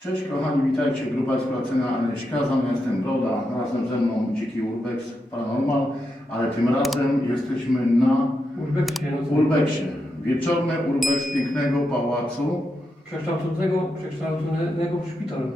Cześć kochani, witajcie, grupa eksploracyjna Aleśka, jestem Broda, razem ze mną Dziki Urbex Paranormal, ale tym razem jesteśmy na Urbeksie, Urbexie. Wieczorny Urbex pięknego pałacu. przekształconego, przekształconego w szpital.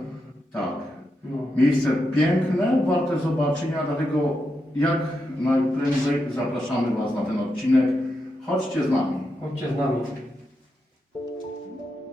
Tak, No. miejsce piękne, warte zobaczenia, dlatego jak najprędzej zapraszamy Was na ten odcinek. Chodźcie z nami. Chodźcie z nami.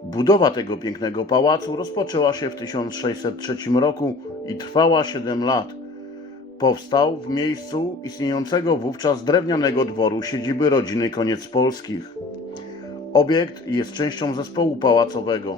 Budowa tego pięknego pałacu rozpoczęła się w 1603 roku i trwała 7 lat. Powstał w miejscu istniejącego wówczas drewnianego dworu siedziby rodziny Koniec Polskich. Obiekt jest częścią zespołu pałacowego.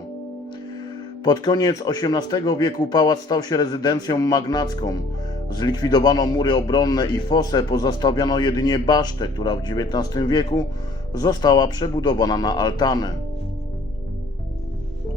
Pod koniec XVIII wieku pałac stał się rezydencją magnacką. Zlikwidowano mury obronne i fosę, pozostawiono jedynie basztę, która w XIX wieku została przebudowana na altanę.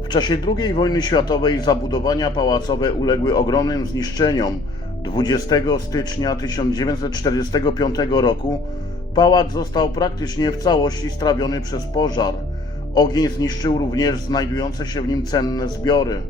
W czasie II wojny światowej zabudowania pałacowe uległy ogromnym zniszczeniom. 20 stycznia 1945 roku pałac został praktycznie w całości strawiony przez pożar. Ogień zniszczył również znajdujące się w nim cenne zbiory.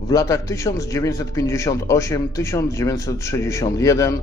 W latach 1958-1961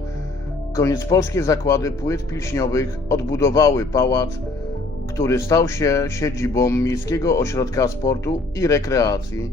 koniec polskie zakłady płyt pilśniowych odbudowały pałac który stał się siedzibą Miejskiego Ośrodka Sportu i Rekreacji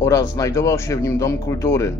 oraz znajdował się w nim Dom Kultury.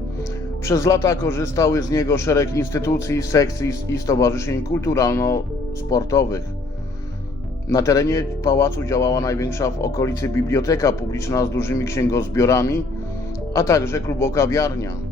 Przez lata korzystały z niego szereg instytucji, sekcji i stowarzyszeń kulturalno-sportowych. Na terenie pałacu działała największa w okolicy biblioteka publiczna z dużymi księgozbiorami, a także klubokawiarnia.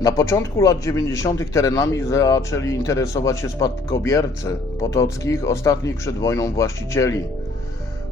Na początku lat 90. terenami zaczęli interesować się spadkobiercy potockich, ostatnich przed wojną właścicieli.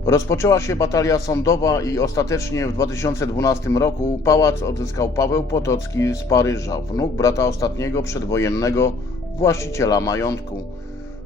Rozpoczęła się batalia sądowa i ostatecznie w 2012 roku pałac odzyskał Paweł Potocki z Paryża, wnuk brata ostatniego przedwojennego właściciela majątku.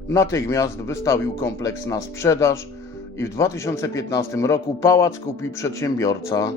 Natychmiast wystawił kompleks na sprzedaż i w 2015 roku pałac kupił przedsiębiorca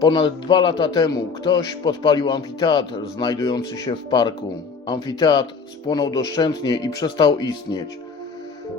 Ponad dwa lata temu ktoś podpalił amfiteatr znajdujący się w parku. Amfiteatr spłonął doszczętnie i przestał istnieć.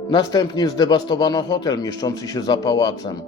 Następnie zdewastowano hotel mieszczący się za pałacem.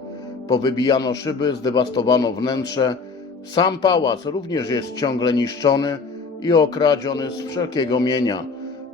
Powybijano szyby, zdewastowano wnętrze. Sam pałac również jest ciągle niszczony i okradziony z wszelkiego mienia.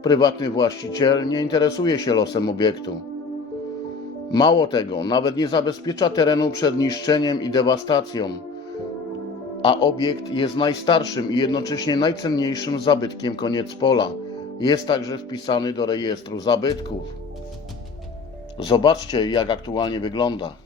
Prywatny właściciel nie interesuje się losem obiektu. Mało tego, nawet nie zabezpiecza terenu przed niszczeniem i dewastacją a obiekt jest najstarszym i jednocześnie najcenniejszym zabytkiem koniec pola. Jest także wpisany do rejestru zabytków. Zobaczcie, jak aktualnie wygląda.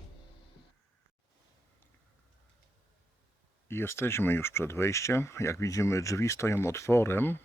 Jesteśmy już przed wejściem. Jak widzimy, drzwi stoją otworem.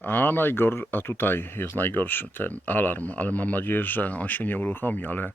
A, najgor... a tutaj jest najgorszy ten alarm, ale mam nadzieję, że on się nie uruchomi. Ale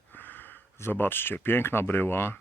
zobaczcie, piękna bryła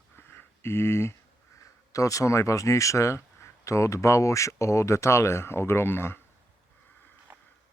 i to, co najważniejsze, to dbałość o detale ogromna.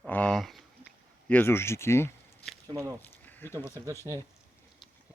A jest już dziki. Siemano, witam Was serdecznie.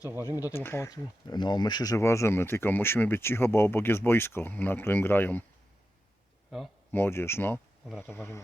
Co, włażymy do tego pałacu? No, myślę, że ważymy, tylko musimy być cicho, bo obok jest boisko, na którym grają No, młodzież, no. dobra, to ważymy.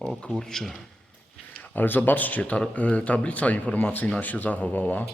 O kurczę. Ale zobaczcie, ta, y, tablica informacyjna się zachowała.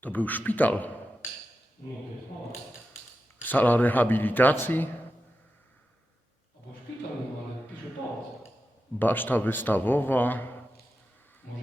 To był szpital. Sala rehabilitacji, baszta wystawowa,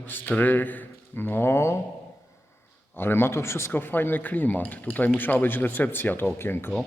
strych. No, ale ma to wszystko fajny klimat. Tutaj musiała być recepcja, to okienko.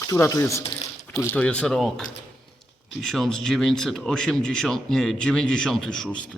Która to jest, który to jest rok? 1980, nie, 96.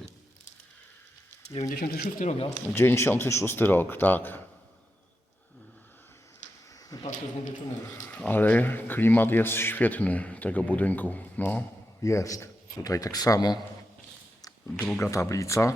96 rok, ja? 96 rok, tak. Ale klimat jest świetny tego budynku. No, jest. Tutaj tak samo. Druga tablica.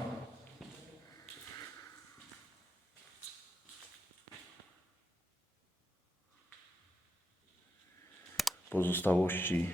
Pozostałości,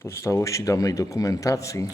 pozostałości dawnej dokumentacji.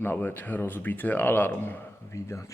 Nawet rozbity alarm widać.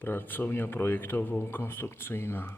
Pracownia projektowo-konstrukcyjna.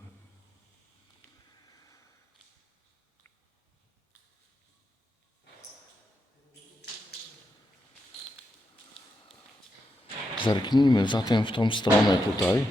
Zerknijmy zatem w tą stronę tutaj.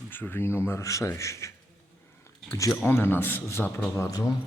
Drzwi numer 6. Gdzie one nas zaprowadzą?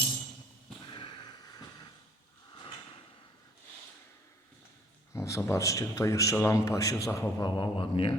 No zobaczcie, tutaj jeszcze lampa się zachowała ładnie.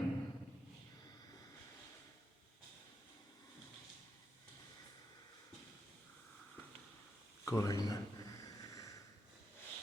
Kolejne.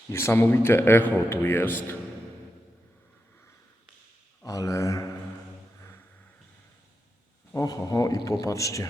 Niesamowite echo tu jest. Ale Oho, ho, i popatrzcie.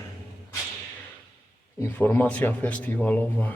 Informacja festiwalowa.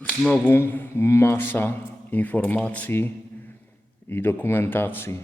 Znowu masa informacji i dokumentacji.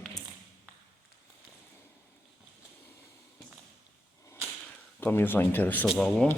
To mnie zainteresowało.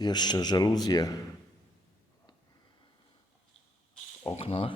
Jeszcze żaluzje w oknach.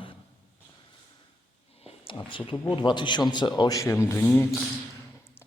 A co to było? 2008 dni,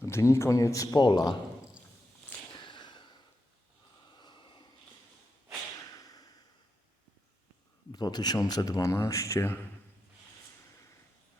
dni koniec pola. Dwa tysiące dwanaście.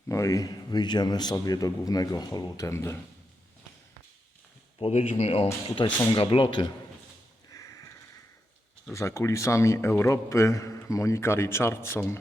No i wyjdziemy sobie do głównego holu tędy. Podejdźmy, o, tutaj są gabloty. Za kulisami Europy Monika Richardson.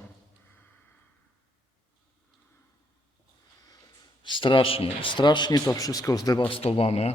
Strasznie, strasznie to wszystko zdewastowane.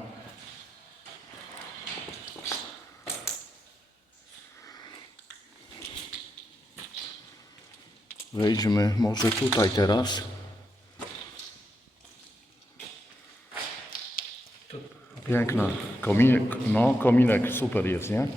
Wejdźmy może tutaj teraz. Piękna. Kominek, no kominek super jest, nie?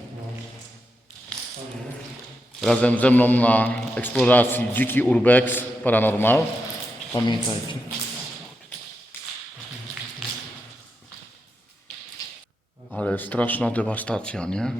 Razem ze mną na eksploracji Dziki Urbex Paranormal. Pamiętajcie. Ale straszna dewastacja, nie?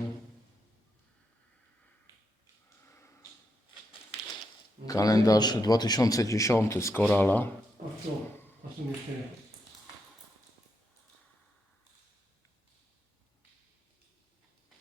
Kalendarz 2010 z Korala. A tu, a tu jeszcze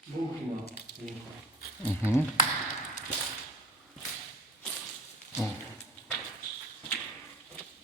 Bułki ma.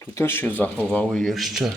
Tu też się zachowały jeszcze.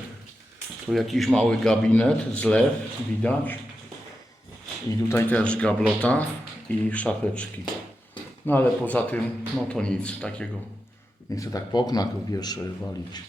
Tu jakiś mały gabinet, zlew widać. I tutaj też gablota i szafeczki. No ale poza tym, no to nic takiego. Nie chcę tak po oknach, wiesz, walić.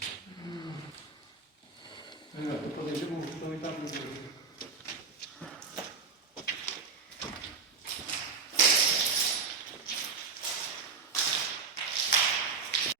Podejdziemy, to i tak będzie.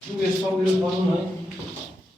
Tu jest cały rozwalony,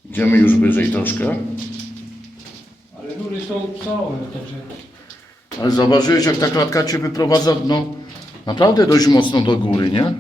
Idziemy już wyżej troszkę. ale rury są całe, także Ale zauważyłeś, jak ta klatka Cię wyprowadza, no naprawdę dość mocno do góry, nie?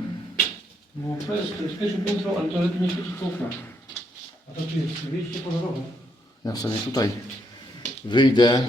no, to jest, to jest pierwsze piętro, ale to lepiej nie świeci okna. A to tu jest wyjście kolorowe. Ja sobie tutaj wyjdę.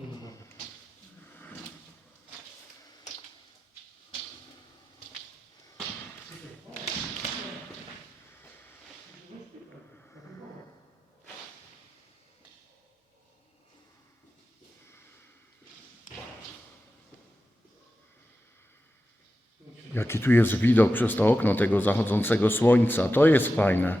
Jaki tu jest widok przez to okno tego zachodzącego słońca. To jest fajne.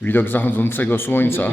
Widok zachodzącego słońca.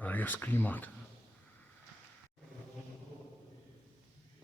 Ale jest klimat.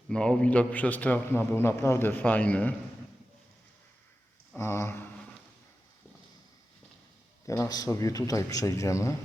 No, widok przez te okna był naprawdę fajny. A teraz sobie tutaj przejdziemy.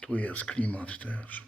Tu jest klimat też.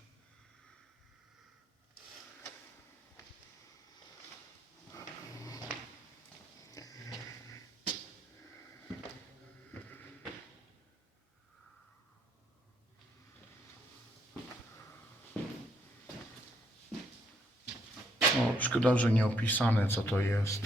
O, szkoda, że nie opisane co to jest.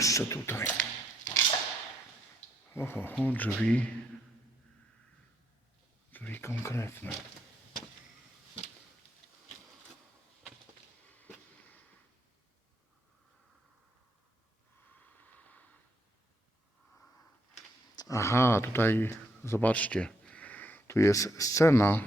Jeszcze tutaj. Oho, drzwi. Drzwi konkretne. Aha, tutaj zobaczcie. Tu jest scena.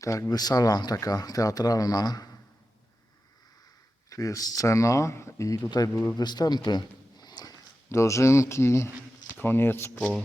Tak jakby sala taka teatralna. Tu jest scena i tutaj były występy. Dożynki, koniec po.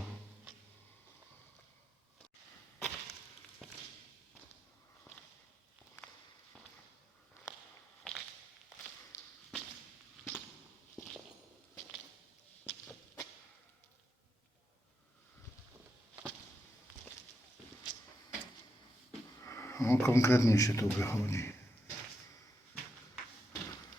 No, konkretnie się tu wychodzi.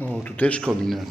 O, tu też kominek.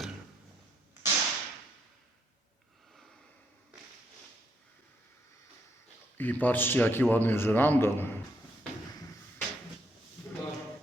I patrzcie, jaki ładny żyrandol.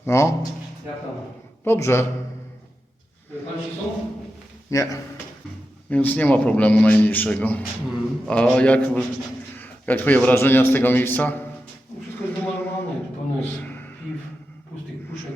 No, Jak tam? dobrze. Panci są? Nie. Więc nie ma problemu najmniejszego. A jak, jak twoje wrażenia z tego miejsca? Wszystko jest wymalowane. Tu pełno jest piw, pustych puszek.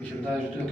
Mi się wydaje, że tu są.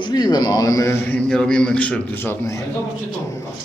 Możliwe, no ale my im nie robimy krzywdy żadnej. Ale zobaczcie to, patrz.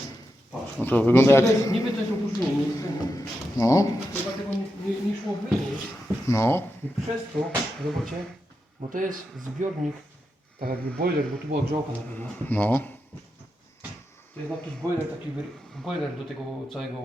Patrz. No to wygląda jak... Niby- Niby nie No, Chyba tego nie, nie, nie szło wynieść. no. I przez to, zobaczcie, bo to jest zbiornik, tak jakby boiler, bo tu była grzałka na pewno. No, To jest jakiś boiler, taki boiler do tego całego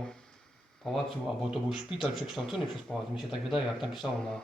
pałacu, albo to był szpital przekształcony przez pałac, mi się tak wydaje, jak tam pisało na...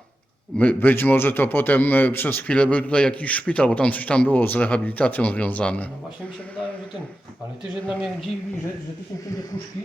Być może to potem e, przez chwilę był tutaj jakiś szpital, bo tam coś tam było z rehabilitacją związane. No właśnie mi się wydaje, że ten, ale też jedna mnie dziwi, że, że tu są wszędzie puszki,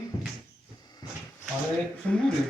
ale są rury.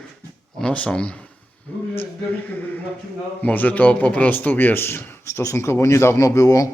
No są. Rury zbiornikiem wyrównawczym na... Może to po prostu, wiesz, stosunkowo niedawno było.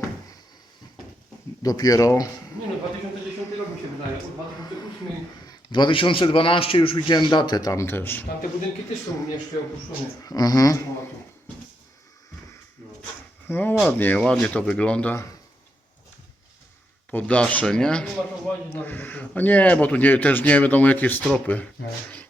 Dopiero Nie no, 2010 rok mi się wydaje, 2008, 2012 już widziałem datę tam też. tamte budynki też są jeszcze opuszczone. Mhm. No ładnie, ładnie to wygląda. Poddasze, nie? A nie, bo tu nie, też nie wiadomo jakie stropy.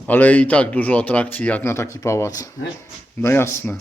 Ale i tak dużo atrakcji jak na taki pałac. No jasne.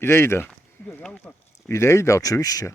Idę, idę. Idę, idę, oczywiście.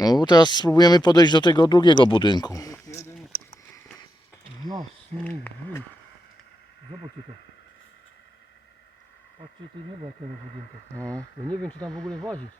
No bo teraz spróbujemy podejść do tego drugiego budynku. Jasny gwint. Zobaczcie to. Patrzcie, to niebo jakie jest budynku. No, Ja nie wiem, czy tam w ogóle włazić.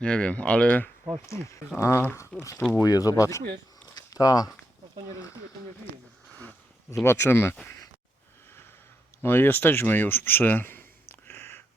nie wiem, ale... Patrz tu. A, spróbuję, zobacz. Ryzykujesz? Ta, A to nie ryzykuje, to nie żyje. zobaczymy. No i jesteśmy już przy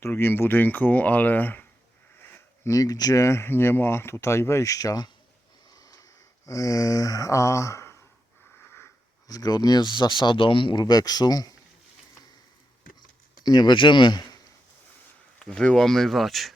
drugim budynku, ale nigdzie nie ma tutaj wejścia. E, a zgodnie z zasadą urbexu nie będziemy wyłamywać,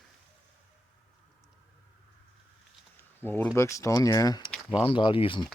bo urbex to nie wandalizm.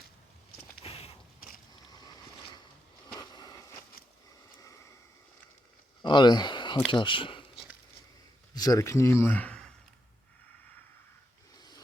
Ale chociaż zerknijmy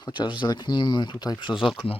Chociaż zerknijmy tutaj przez okno.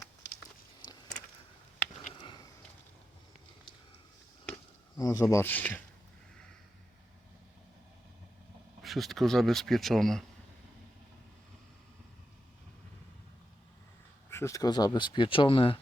No zobaczcie. Wszystko zabezpieczone. Wszystko zabezpieczone.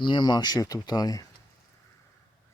Nie ma się tutaj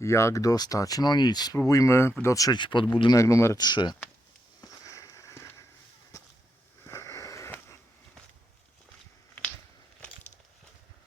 jak dostać. No nic, spróbujmy dotrzeć pod budynek numer 3.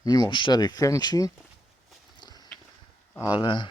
Mimo szczerych chęci, ale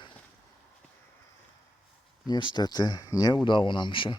niestety nie udało nam się.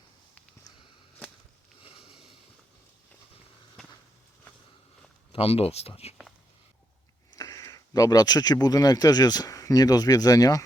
Tam dostać. Dobra, trzeci budynek też jest nie do zwiedzenia.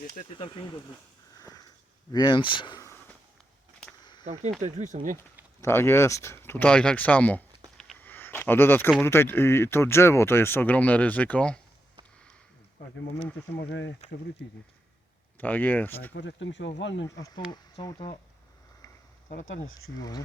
Niestety tam się nie dobrze. Więc Zamknięte drzwi są, nie? tak jest. Tutaj tak samo. A dodatkowo tutaj y, to drzewo to jest ogromne ryzyko. W każdym momencie się może przewrócić. Tak jest. Ale korzek to musiał walnąć, aż to cała ta, ta latarnia skrzywiła, nie?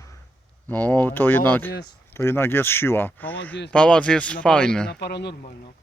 No Ale to pałac jednak, Jest, to jednak jest siła. pałac jest, Pałac jest na, fajny. Na paranormal, no.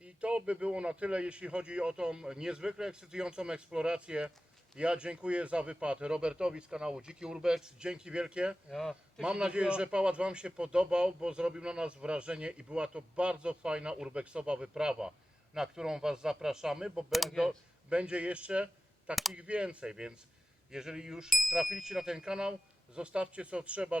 I to by było na tyle, jeśli chodzi o tą niezwykle ekscytującą eksplorację. Ja dziękuję za wypad Robertowi z kanału Dziki Urbex. Dzięki wielkie. Ja, Mam nadzieję, że pałac Wam się podobał, bo zrobił na nas wrażenie i była to bardzo fajna urbexowa wyprawa, na którą Was zapraszamy, bo będą, jest. będzie jeszcze takich więcej, więc jeżeli już trafiliście na ten kanał, zostawcie co trzeba,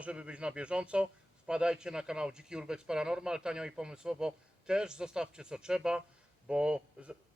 żeby być na bieżąco. Wpadajcie na kanał Dziki Urbex Paranormal, tanio i pomysłowo. Też zostawcie co trzeba, bo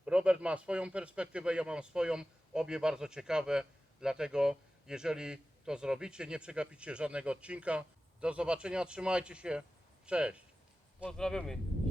Robert ma swoją perspektywę, ja mam swoją, obie bardzo ciekawe, dlatego jeżeli to zrobicie, nie przegapicie żadnego odcinka. Do zobaczenia, trzymajcie się, cześć! Pozdrawiamy.